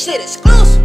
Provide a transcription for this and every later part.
This shit exclusive.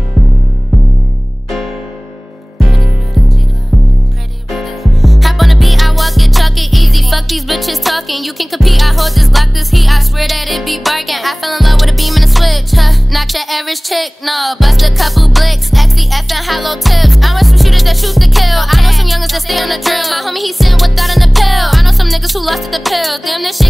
Hop on the beat, I walk it, chuck it easy. Fuck these bitches talking. You can compete, I hold this block, this heat. I swear that it be barking. I fell in love with a beam and a switch, huh? Not your average chick, no. Bust a couple blicks, XDF and hollow tips. I want some shooters that shoot the kill. I know some youngins that stay on the drill. My homie, he sitting without an appeal. I know some niggas who lost at the pill. Damn, this shit.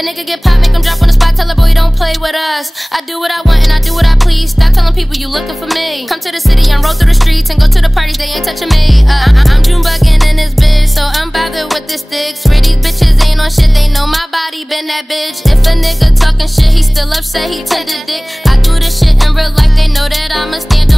That nigga get popped, make him drop on the spot, tell a boy don't play with us. I do what I want and I do what I please. Stop telling people you looking for me. Come to the city and roll through the streets and go to the parties, they ain't touching me. Uh, I- I'm June bugging in this bitch, so I'm bothered with the sticks. Where these bitches ain't on shit, they know my body been that bitch. If a nigga talking shit, he still upset, he tended dick. I do this shit in real life, they know that I'ma stand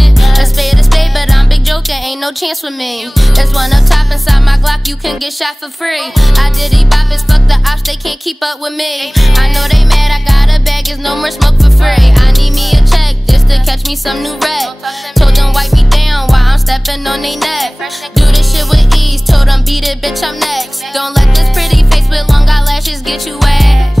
chance with me. There's one up top inside my Glock, you can get shot for free. I did as fuck the ops, they can't keep up with me. I know they mad, I got a bag, it's no more smoke for free. I need me a check just to catch me some new rap. Told them wipe me down while I'm stepping on they neck. Do this shit with ease, told them beat it, bitch, I'm next. Don't let this pretty face with long eyelashes get you wet.